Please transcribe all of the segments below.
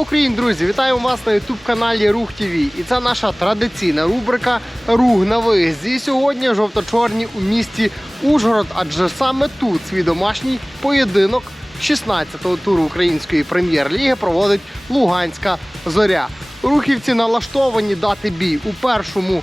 Україні, друзі! Вітаю вас на ютуб-каналі Рух ТВ. І це наша традиційна рубрика Рух на виїзді. Сьогодні жовто-чорні у місті Ужгород, адже саме тут свій домашній поєдинок 16-го туру української прем'єр-ліги проводить Луганська зоря. Рухівці налаштовані дати бій у першому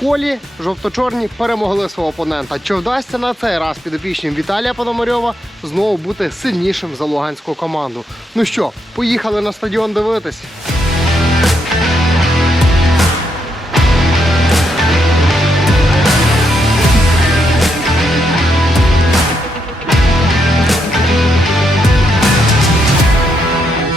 колі жовто-чорні перемогли свого опонента. Чи вдасться на цей раз підопічним Віталія Пономарьова знову бути сильнішим за луганську команду? Ну що, поїхали на стадіон дивитись?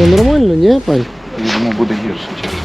Все нормально, ні, пань? Йому буде гірше, чесно.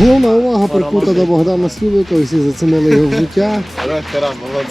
Головна увага прикута до Богдана Слівика, всі зацінили його в життя.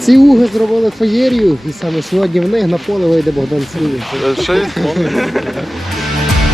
Ці уги зробили феєрію, і саме сьогодні в них на поле вийде Богдан Слівик.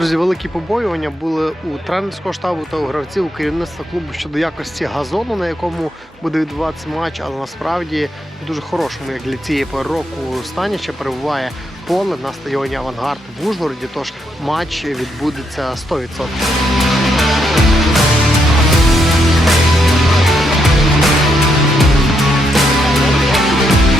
Друзі, великі побоювання були у тренерського штабу та у гравців у керівництва клубу щодо якості газону, на якому буде відбуватися матч, але насправді в дуже хорошому, як для цієї пори року, стані ще перебуває поле на стадіоні Авангард в Ужгороді. Тож матч відбудеться 100%.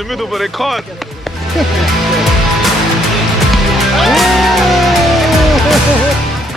The middle, but they can't.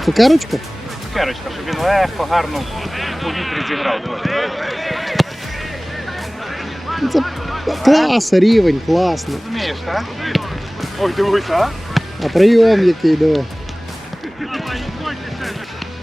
Цукерочка? Цукерочка, щоб він легко, гарно в повітрі зіграв. Це клас, рівень, класно. Розумієш, так? Ой, дивись, а? А прийом який диви.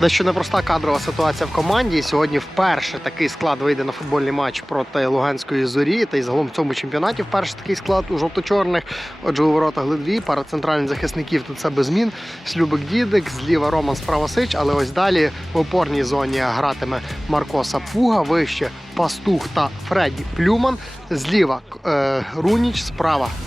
Дещо непроста кадрова ситуація в команді. Сьогодні вперше такий склад вийде на футбольний матч проти Луганської зорі. Та й загалом в цьому чемпіонаті вперше такий склад у жовто-чорних. Отже, у воротах Литві, пара центральних захисників тут це без змін. Слюбик Дідик, зліва Роман справа Сич, але ось далі в опорній зоні гратиме Марко Сапуга, вище Пастух та Фредді Плюман. Зліва е, Руніч, справа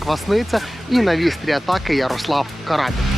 Квасниця і на вістрі атаки Ярослав Карабін.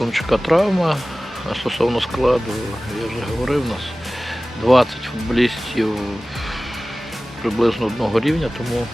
Юрика травма. А стосовно складу, я вже говорив, у нас 20 футболістів приблизно одного рівня, тому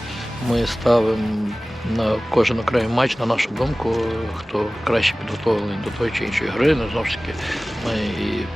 ми ставимо на кожен окремий матч, на нашу думку, хто краще підготовлений до тої чи іншої гри. Ну, знову ж таки, ми і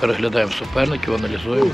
переглядаємо суперників, аналізуємо,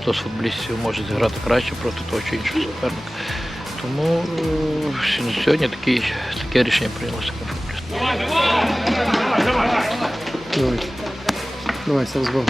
хто з футболістів може зіграти краще проти того чи іншого суперника. Тому е, сьогодні такий, таке рішення прийнялося на футболістів. Давай. Давай, сам с Богом.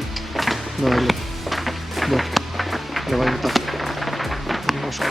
Давай, Лев. Да. Давай вот так. Немножко.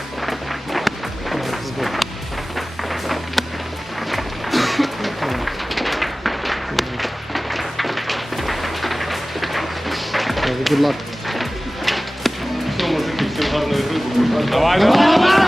Давай, с Богом. Давай. Давай, Good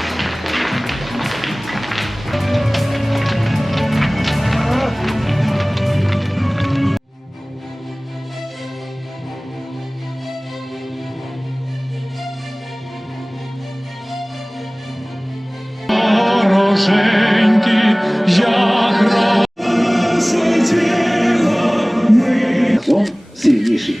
сильніший.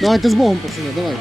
Давайте з Богом, пацани, давай.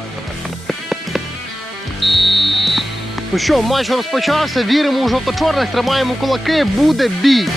Ну що, матч розпочався, віримо у жовто-чорних, тримаємо кулаки, буде бій.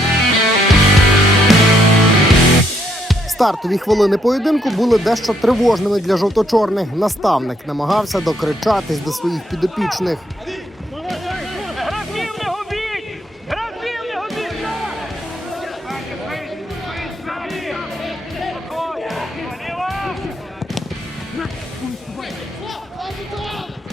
Стартові хвилини поєдинку були дещо тривожними для жовто-чорних. Наставник намагався докричатись до своїх підопічних.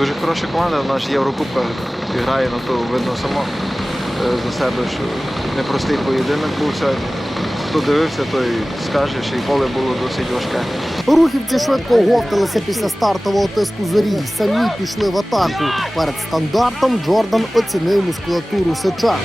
Дуже хороша команда, вона ж Єврокубка грає, ну то видно само е, за себе, що непростий поєдинок був сьогодні. Хто дивився, той скаже, що і поле було досить важке. Рухівці швидко оговталися після стартового тиску зорі. Самі пішли в атаку. Перед стандартом Джордан оцінив мускулатуру сича.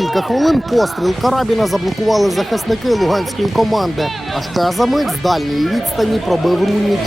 Кілька хвилин постріл карабіна заблокували захисники луганської команди. А ще за мить з дальньої відстані пробив Руніч.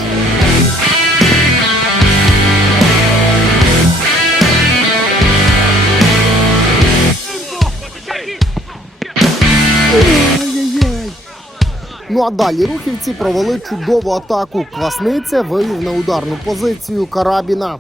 Ну а далі рухівці провели чудову атаку. Квасниця вивів на ударну позицію карабіна.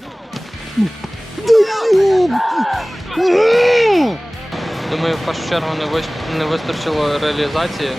Думаю, в першу чергу не вис- не вистачило реалізації.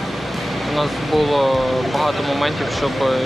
У нас було багато моментів, щоб е,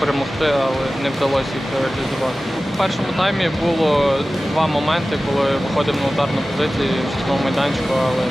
перемогти, але не вдалося їх реалізувати. В першому таймі було два моменти, коли виходимо на ударну позицію в штрафному майданчику, але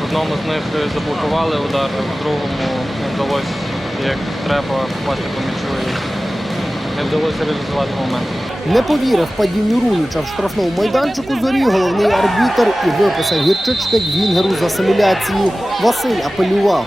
в одному з них заблокували удар, в другому не вдалося як треба попасти по м'ячу не вдалося реалізувати момент. Не повірив падінню Руніча в штрафному майданчику зорі головний арбітер і виписав гірчичник Вінгеру з асиміляції. Василь апелював.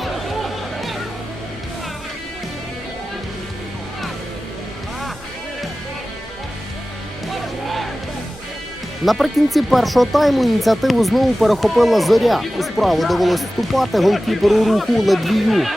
Наприкінці першого тайму ініціативу знову перехопила зоря. У справу довелось вступати голкіперу руху Ледвію.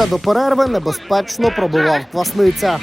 Ще до перерви небезпечно пробивав квасниця.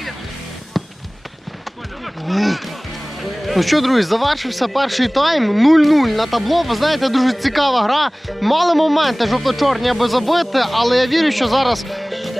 Ну що, друзі, завершився перший тайм 0-0 на табло. Ви знаєте, дуже цікава гра. Мали моменти жовто-чорні, аби забити, але я вірю, що зараз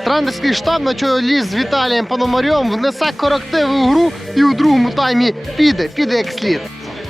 тренерський штаб на чолі з Віталієм Пономарьом внесе корективи у гру і у другому таймі піде, піде як слід.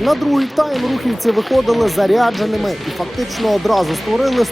На другий тайм рухівці виходили зарядженими і фактично одразу створили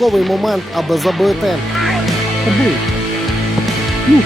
100% момент, аби забити. Аби. Ну.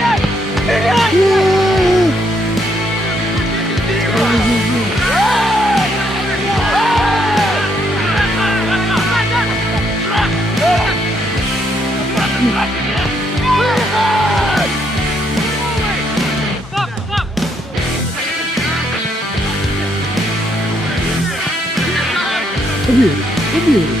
Побігли, побігли. Ну,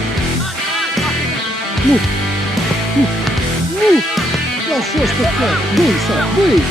що ж таке? Бийся, бий.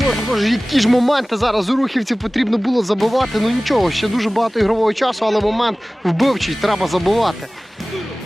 Боже, боже, які ж моменти зараз у рухівців потрібно було забивати. Ну нічого, ще дуже багато ігрового часу, але момент вбивчий, треба забивати.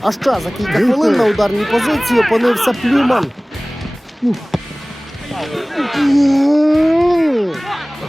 А ще за кілька хвилин на ударній позиції опинився Плюман.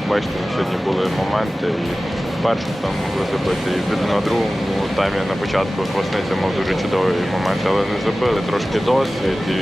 Бачите, сьогодні були моменти, і в першому там могли забити, і на другому таймі на початку Квасниця мав дуже чудовий момент, але не забили. Трошки досвід, і,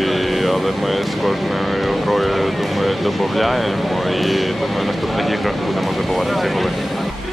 але ми з кожною грою, думаю, додаємо і думаю, в наступних іграх будемо забивати ці голи.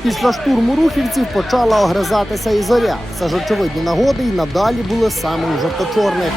Після штурму рухівців почала огризатися і зоря. Все ж очевидні нагоди і надалі були саме у жовто-чорних.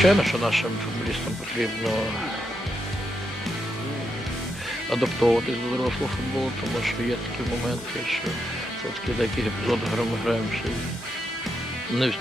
Звичайно, що нашим футболістам потрібно адаптовуватись до дорослого футболу, тому що є такі моменти, що все-таки в деяких епізодах ми граємо ще не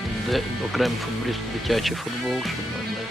окремі футболісти дитячий футбол, що ми не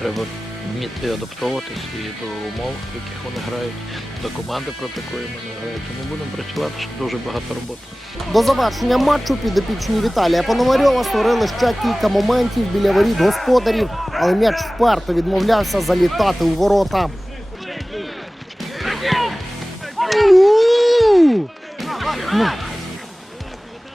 треба вміти адаптовуватись і до умов, в яких вони грають, до команди, проти якої вони грають. Тому будемо працювати, ще дуже багато роботи. До завершення матчу підопічні Віталія Пономарьова створили ще кілька моментів біля воріт господарів, але м'яч вперто відмовлявся залітати у ворота.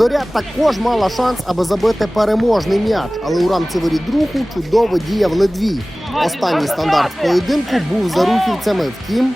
Зоря також мала шанс, аби забити переможний м'яч, але у рамці воріт руху чудово діяв Ледвій. Останній стандарт поєдинку був за рухівцями. Втім,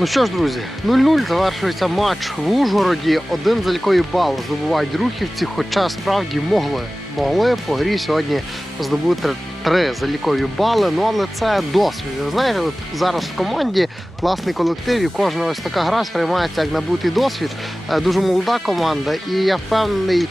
Ну що ж, друзі, 0-0 завершується матч в Ужгороді. Один заліковий бал здобувають рухівці, хоча справді могли. Могли по грі сьогодні здобути три залікові бали. Ну але це досвід. Знаєте, от зараз в команді класний колектив, і кожна ось така гра сприймається як набутий досвід. Е, Дуже молода команда, і я впевнений.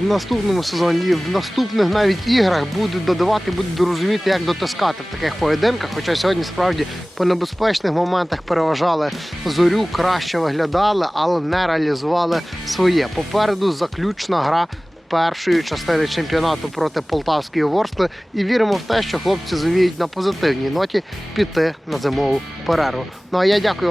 В наступному сезоні в наступних навіть іграх будуть додавати, будуть розуміти, як дотискати в таких поєдинках. Хоча сьогодні справді по небезпечних моментах переважали зорю, краще виглядали, але не реалізували своє. Попереду заключна гра першої частини чемпіонату проти полтавської ворскли. І віримо в те, що хлопці зуміють на позитивній ноті піти на зимову перерву. Ну а я дякую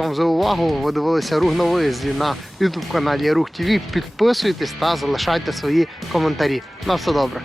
вам за увагу. Ви дивилися рух на виїзді на youtube каналі Рух ТВ. Підписуйтесь та залишайте свої коментарі. На все добре.